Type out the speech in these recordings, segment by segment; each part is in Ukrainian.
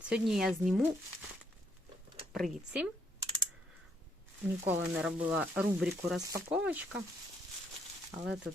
Сьогодні я зніму привіт всім. Ніколи не робила рубрику розпаковочка, але тут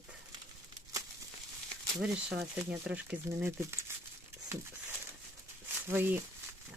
вирішила сьогодні трошки змінити свої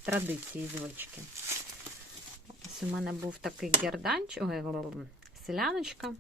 традиції звички. Ось у мене був такий герданч, ой, селяночка,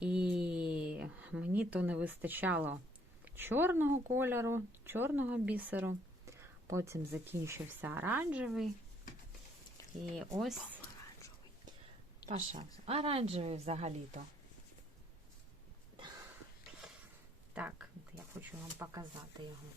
і мені то не вистачало чорного кольору, чорного бісеру. Потім закінчився оранжевий. І ось Паша, оранжевий взагалі-то. Так, я хочу вам показати його.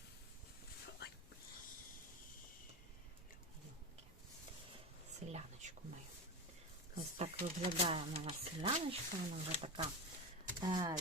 Селяночку мою. Ось так виглядає моя селяночка. Вона вже така. Е,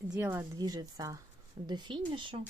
діло движеться до фінішу.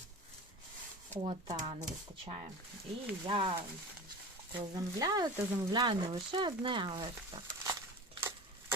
От, не вистачає. І я коли замовляю, то замовляю не лише одне, але так.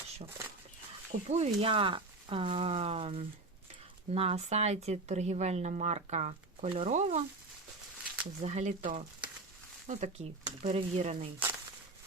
Що? Купую я е, на сайті торгівельна марка кольорова. Взагалі-то ну, такий перевірений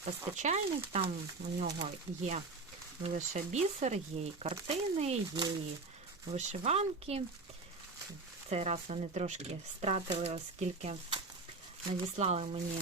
постачальник. Там у нього є лише бісер, є і картини, є і вишиванки. Цей раз вони трошки стратили, оскільки надіслали мені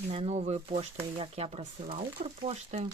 не новою поштою, як я просила Укрпоштою.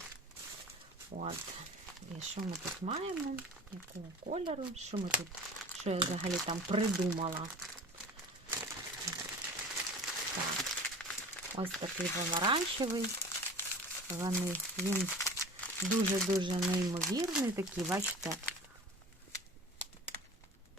От. І що ми тут маємо? Якого кольору? Що ми тут, що я взагалі там придумала? Так. Ось такий помаранчевий. Вони, він дуже-дуже неймовірний такий, бачите?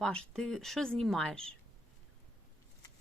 Паш, ти що знімаєш?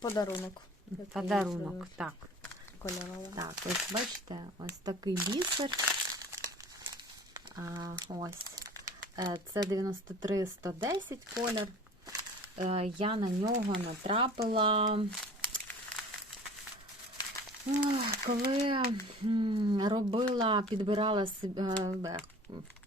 Подарунок. Подарунок, так. Кольорова. Так, ось бачите, ось такий бісер. А, ось. Е, Це 93-110 колір. Е, Я на нього натрапила, коли робила, підбирала соб- е,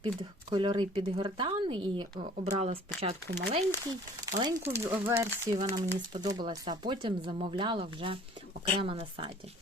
під кольори під гортан і е, обрала спочатку маленький, маленьку версію, вона мені сподобалася, а потім замовляла вже окремо на сайті.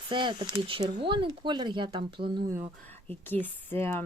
Це такий червоний колір. Я там планую якісь е,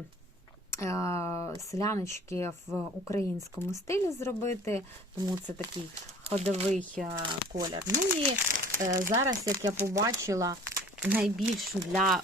е, селяночки в українському стилі зробити, тому це такий ходовий е, колір. Ну і е, зараз, як я побачила, найбільш для,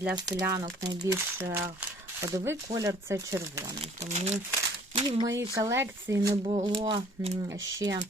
для селянок найбільш ходовий колір це червоний. Тому і в моїй колекції не було ще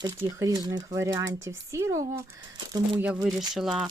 таких різних варіантів сірого, тому я вирішила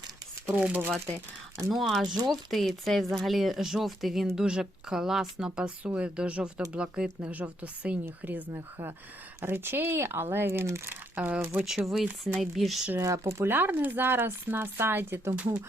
спробувати. Ну, а жовтий, цей взагалі жовтий, він дуже класно пасує до жовто-блакитних, жовто-синіх різних е, речей, але він, е, вочевидь, найбільш е, популярний зараз на сайті, тому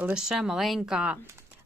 лише маленька.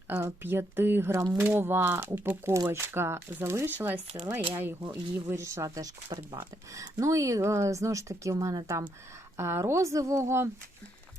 5-грамова упаковочка залишилась, але я його, її вирішила теж придбати. Ну і е, знову ж таки, у мене там е, розового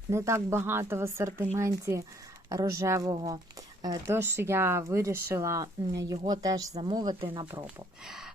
не так багато в асортименті рожевого. Е, Тож я вирішила його теж замовити на пробу.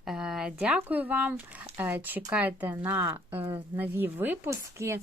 Е, Дякую вам. Е, Чекайте на нові випуски.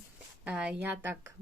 Я так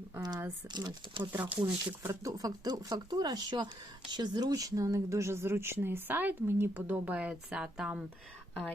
от- рахуночок факту- факту- фактура, що, що зручно, у них дуже зручний сайт. Мені подобається там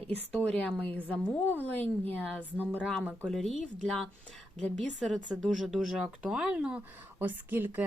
історія моїх замовлень з номерами кольорів. Для, для бісеру це дуже-дуже актуально, оскільки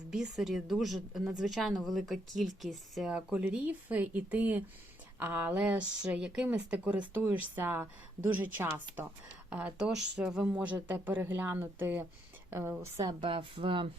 в бісері дуже надзвичайно велика кількість е, кольорів, і ти. Але ж якимись ти користуєшся дуже часто. Е, Тож ви можете переглянути е, у себе в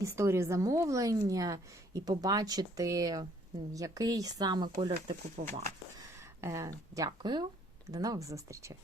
історії замовлень е, і побачити, який саме кольор ти купував. Е, Дякую, до нових зустрічей!